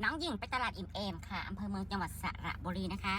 น้องหญิงไปตลาดอิ่มเอมค่ะอำเภอเมืองจังหวัดสระบุรีนะคะ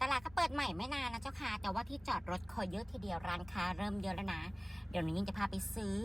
ตลาดก็เปิดใหม่ไม่นานนะเจ้าค่ะ แต่ว่าที่จอดรถคอยเยอะทีเดียวร้านค้าเริ่มเยอะแล้วนะ เดี๋ยวน้องหญิงจะพาไปซื้อ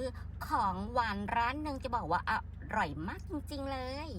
ของหวานร้านหนึ่งจะบอกว่าอร่อยมากจริง ๆ เลย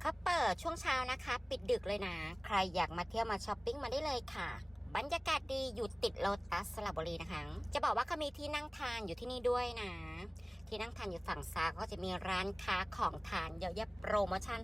เขาเปิดช่วงเช้านะคะ ปิดดึกเลยนะ ใครอยากมาเที่ยวมาช้อปปิ้งมาได้เลยค่ะบรรยากาศดีอยู่ติดโลตัสสระบุรีนะคะ จะบอกว่าเขามีที่นั่งทานอยู่ที่นี่ด้วยนะ ที่นั่งทานอยู่ฝั่งซ้ายก็จะมีร้านค้าของทานเยอะแยะโปรโมชั่น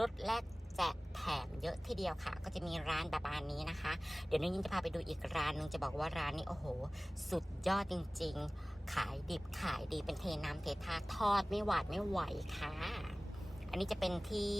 ลดแลกแจกแถมเยอะทีเดียวค่ะ ก็จะมีร้านแบบานนี้นะคะ เดี๋ยวน้ยินจะพาไปดูอีกร้านหนึงจะบอกว่าร้านนี้โอ้โห สุดยอดจริง ๆ ขายดิบขายดีเป็นเทน้ำเทท่าทอดไม่หวาดไม่ไหวค่ะ อันนี้จะเป็นที่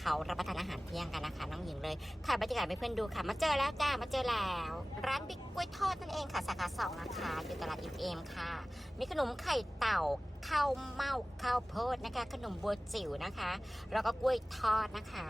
เขารับประทานอาหารเที่ยงกันนะคะน้องหญิงเลยถ่ายบรรยากาศให้เพื่อนดูค่ะ มาเจอแล้วจ้ามาเจอแล้ว ร้านบิ๊กกล้วยทอดนั่นเองค่ะสาขาสองนะคะอยู่ตลาดอิมเอมค่ะ มีขนมไข่เต่าข้าวเม่าข้าวโพดนะคะ ขนมบัวจิ๋วนะคะ แล้วก็กล้วยทอดนะคะ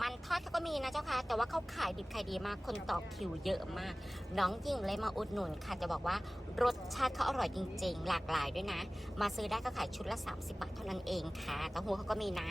มันทอดก็ มีนะเจ้าค่ะ แต่ว่าเขาขายดิบขายดีมาก คนต่อคิวเยอะมาก น้องยิ่งเลยมาอุดหนุนค่ะจะบอกว่ารสชาติเขาอร่อยจริง ๆ หลากหลายด้วยนะ มาซื้อได้ก็ขายชุดละ 30 บาทเท่านั้นเองค่ะเต้าหู้เขาก็มีนะ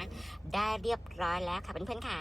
ได้เรียบร้อยแล้วค่ะเพื่อนๆค่ะ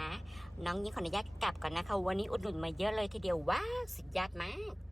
น้องยิ่งขออนุญาตกลับก่อนนะคะ วันนี้อุดหนุนมาเยอะเลยทีเดียวว้าสุดยอดมาก